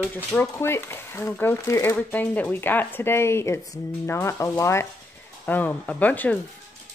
So just real quick, I'll go through everything that we got today. It's not a lot. Um, a bunch of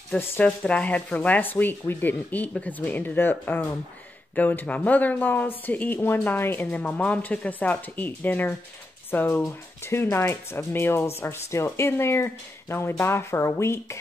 the stuff that I had for last week we didn't eat because we ended up um, going to my mother-in-law's to eat one night and then my mom took us out to eat dinner. So two nights of meals are still in there and only buy for a week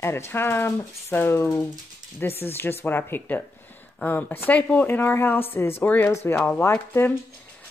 at a time. So this is just what I picked up. Um, a staple in our house is Oreos. We all like them.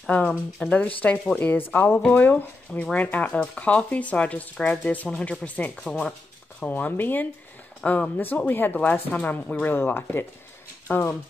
Um, another staple is olive oil. We ran out of coffee, so I just grabbed this 100% Colum Colombian. Um, this is what we had the last time and we really liked it. Um,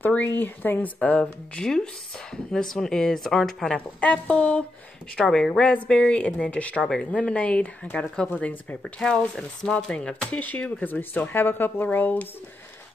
three things of juice. This one is orange pineapple apple, strawberry raspberry, and then just strawberry lemonade. I got a couple of things of paper towels and a small thing of tissue because we still have a couple of rolls.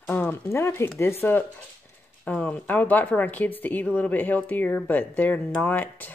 Um, and then I picked this up. Um, I would like for my kids to eat a little bit healthier, but they're not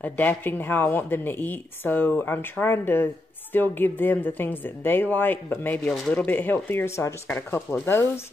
adapting to how I want them to eat. So I'm trying to still give them the things that they like, but maybe a little bit healthier. So I just got a couple of those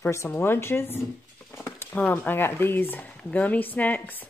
for some lunches. Um, I got these gummy snacks.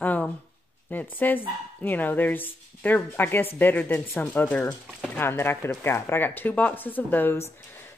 Um, it says, you know, there's, they're, I guess, better than some other kind that I could have got. But I got two boxes of those.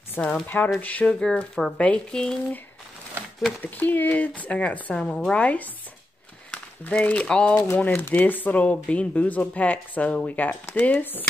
Some powdered sugar for baking with the kids. I got some rice. They all wanted this little Bean Boozled pack, so we got this.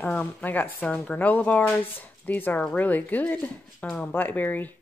Um, I got some granola bars. These are really good. Um, blackberry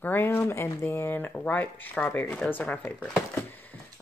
graham and then ripe strawberry. Those are my favorite.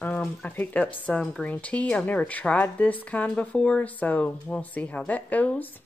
Um, I picked up some green tea. I've never tried this kind before, so we'll see how that goes.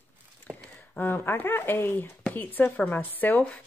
Um, I got a pizza for myself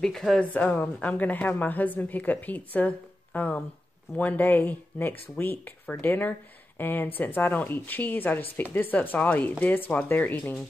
because um, I'm going to have my husband pick up pizza um, one day next week for dinner. And since I don't eat cheese, I just picked this up, so I'll eat this while they're eating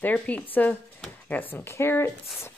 their pizza. I got some carrots,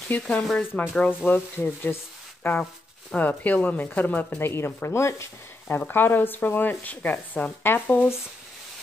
cucumbers. My girls love to just uh, uh, peel them and cut them up and they eat them for lunch. Avocados for lunch. I got some apples,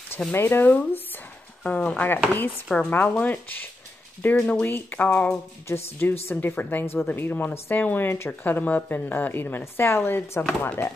tomatoes. Um, I got these for my lunch during the week. I'll just do some different things with them. Eat them on a sandwich or cut them up and uh, eat them in a salad, something like that.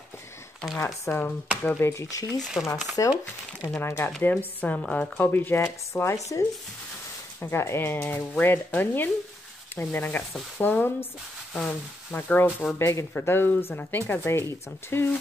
I got some Go Veggie cheese for myself. And then I got them some uh, Colby Jack slices. I got a red onion and then I got some plums. Um, my girls were begging for those, and I think Isaiah eats them too.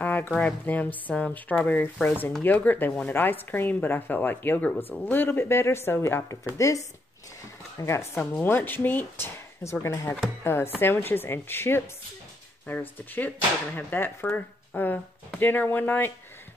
I grabbed them some strawberry frozen yogurt. They wanted ice cream, but I felt like yogurt was a little bit better, so we opted for this. I got some lunch meat, because we're going to have uh, sandwiches and chips. There's the chips. We're going to have that for uh, dinner one night.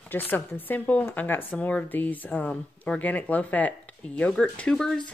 Just something simple. I got some more of these um, organic low-fat yogurt tubers.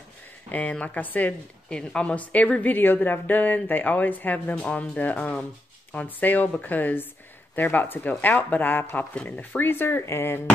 And like I said, in almost every video that I've done, they always have them on the um, on sale because they're about to go out, but I popped them in the freezer and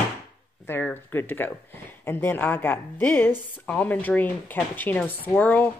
they're good to go. And then I got this Almond Dream Cappuccino Swirl,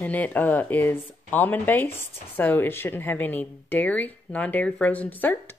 and it uh, is almond based, so it shouldn't have any dairy, non-dairy frozen dessert.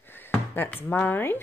That's mine.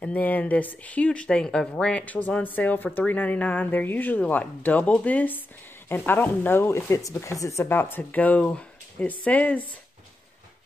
And then this huge thing of ranch was on sale for $3.99. They're usually like double this. And I don't know if it's because it's about to go. It says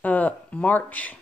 uh, March.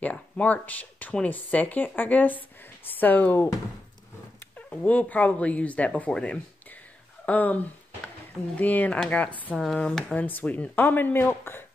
Yeah, March 22nd, I guess. So we'll probably use that before then. Um, then I got some unsweetened almond milk.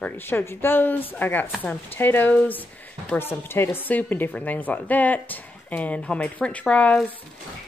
Already showed you those. I got some potatoes for some potato soup and different things like that. And homemade french fries.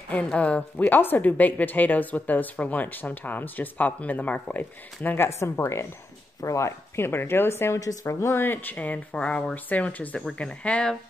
And uh, we also do baked potatoes with those for lunch sometimes. Just pop them in the microwave. And then I got some bread for like peanut butter jelly sandwiches for lunch. And for our sandwiches that we're going to have.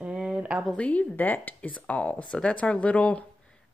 And I believe that is all. So that's our little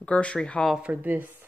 grocery haul for this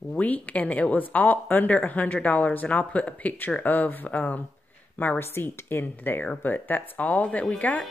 week. And it was all under a $100. And I'll put a picture of um, my receipt in there. But that's all that we got.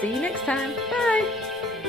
See you next time. Bye.